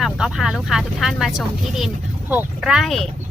ม่มก็พาลูกค้าทุกท่านมาชมที่ดิน 6 ไร่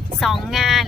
2 งาน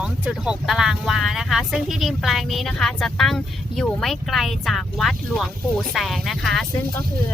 62.6 ตารางวานะคะ ซึ่งที่ดินแปลงนี้นะคะ จะตั้งอยู่ไม่ไกลจากวัดหลวงปู่แสงนะคะ ซึ่งก็คือ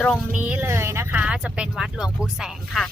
ตรงนี้เลยนะคะ จะเป็นวัดหลวงปู่แสงค่ะ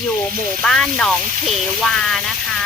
อยู่หมู่บ้านหนองเขวานะคะ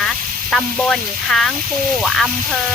ตำบลค้างคูอำเภอ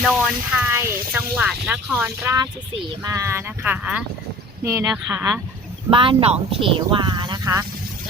โนนไทย จังหวัดนครราชสีมานะคะ นี่นะคะ บ้านหนองเขวานะคะ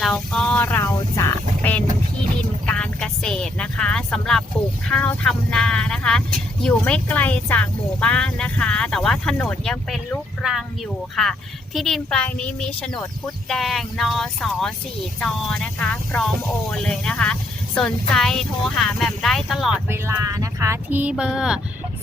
แล้วก็เราจะเป็นที่ดินการเกษตรนะคะสำหรับปลูกข้าวทำนานะคะ อยู่ไม่ไกลจากหมู่บ้านนะคะ แต่ว่าถนนยังเป็นลูกรังอยู่ค่ะ ที่ดินแปลงนี้มีโฉนดคุดแดงนอสอสี่จอนะคะ พร้อมโอนเลยนะคะ สนใจโทรหาแหม่มได้ตลอดเวลานะคะ ที่เบอร์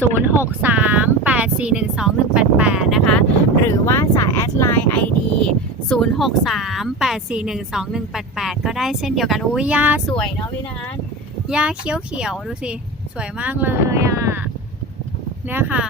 0638412188 นะคะ หรือว่าจะแอดไลน์ ID 0638412188 ก็ได้เช่นเดียวกันอุ้ยหญ้าสวยเนาะพี่นัทหญ้าเขียวๆดูสิ สวยมากเลยอะเนี่ยค่ะ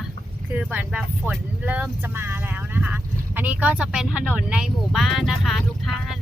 คือเหมือนแบบฝนเริ่มจะมาแล้วนะคะ อันนี้ก็จะเป็นถนนในหมู่บ้านนะคะทุกท่าน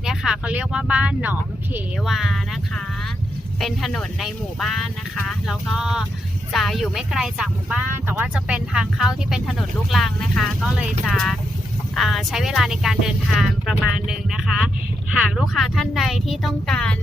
เนี่ยค่ะเขาเรียกว่าบ้านหนองเขวานะคะ เป็นถนนในหมู่บ้านนะคะ แล้วก็จะอยู่ไม่ไกลจากหมู่บ้าน แต่ว่าจะเป็นทางเข้าที่เป็นถนนลูกรังนะคะ ก็เลยจะ ใช้เวลาในการเดินทางประมาณหนึ่งนะคะ หากลูกค้าท่านใดที่ต้องการ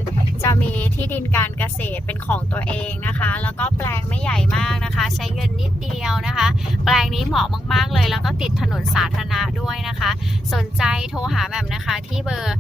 จะมีที่ดินการเกษตรเป็นของตัวเองนะคะ แล้วก็แปลงไม่ใหญ่มากนะคะ ใช้เงินนิดเดียวนะคะ แปลงนี้เหมาะมาก ๆ เลย แล้วก็ติดถนนสาธารณะด้วยนะคะ สนใจโทรหาแบบนะคะที่เบอร์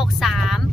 063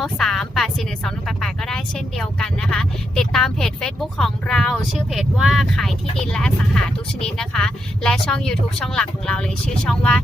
0638412188 ก็ได้เช่นเดียวกันนะคะ ติดตามเพจ Facebook ของเราชื่อเพจว่าขายที่ดินและสังหาทุกชนิดนะคะ และช่อง YouTube ช่องหลักของเราเลยชื่อช่องว่า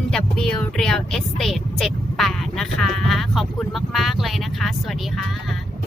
NW Real Estate 78 นะคะ ขอบคุณมาก ๆ เลยนะคะ สวัสดีค่ะ